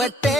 ആവട്ടെ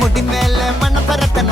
മുടിമേലെ മണം മലയാള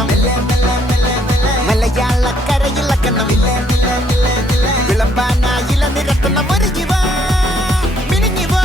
മലയാളക്കരയിളക്കണം വിളമ്പാനായില നിരത്തണം. ഒരുങ്ങി വാ മിനുങ്ങി വാ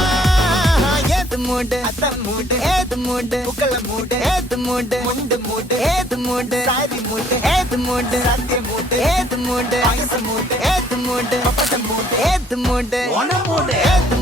ഏത് മൂട്? അത്തം മൂട്. ഏത് മൂട്? പുക്കള മൂട്. ഏത് മൂട്? മുണ്ട് മൂട്. ഏത് മൂട്? സാരി മൂട്. ഏത് മൂട്? സദ്യ മൂട്. ഏത് മൂട്? പായസ മൂട്. ഏത് മൂട്? പപ്പടം മൂട്. ഏത് മൂട്? ഓണം മൂട്. ഏത്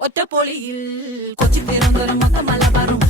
ഒറ്റപ്പൊളിയിൽ കൊച്ചി തിരുവനന്തപുരം മൊത്തം മലബാറും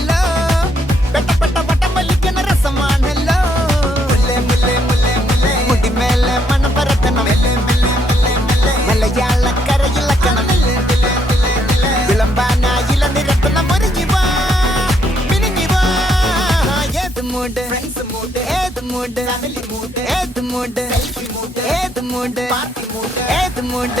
മൂട് ഫ്രണ്ട്സ് മൂട് ഏത് മൂട് ഫാമിലി മൂട് ഏത് മൂട് സെൽഫി മൂട് ഏത് മൂട് പാർട്ടി മൂട് ഏത് മൂട്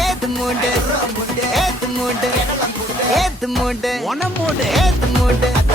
ഏത് മൂട് ഏത് മൂട് ഏത് മൂട് ഓണം മൂട് ഏത് മൂട് അത്തം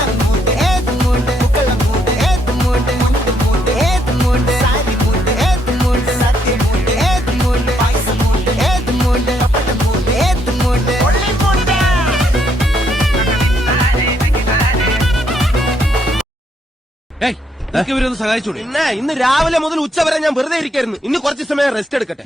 ഇവരൊന്ന് സഹായിച്ചൂടെ? പിന്നെ ഇന്ന് രാവിലെ മുതൽ ഉച്ച വരെ ഞാൻ വെറുതെ ഇരിക്കായിരുന്നു. ഇന്ന് കുറച്ച് സമയം റെസ്റ്റ് എടുക്കട്ടെ.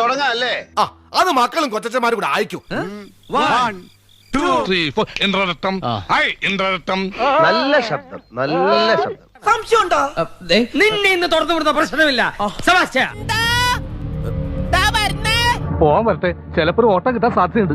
തുടങ്ങാല്ലേ? ആ അത് മക്കളും കൊച്ചന്മാരും കൂടെ അയക്കൂ. നല്ല ശബ്ദം നല്ല ശബ്ദം. നിന്നെ ഇന്ന് തുറന്നു വിടുന്ന പ്രശ്നമില്ല. പോവാൻ വരട്ടെ. ചിലപ്പോ ഒരു ഓട്ടം കിട്ടാൻ സാധ്യതയുണ്ട്.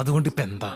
അതുകൊണ്ട് ഇപ്പൊ എന്താ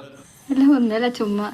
ഒന്നല്ല ചുമ്മാ.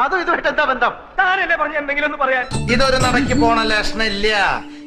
അതും ഇതുമായിട്ട് എന്താ ബന്ധം? താനല്ലേ പറഞ്ഞു എന്തെങ്കിലും ഒന്ന് പറയാൻ. ഇതൊരു നടക്കി പോണ ലക്ഷണില്ല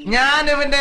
ഞാൻ ഇവന്റെ